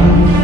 Bye.